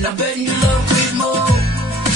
And I bet you love with more.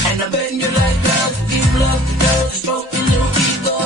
And I bet you like God to give love to girls that's your little ego.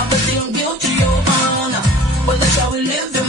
I bet they don't guilty your honor. But that's how we live.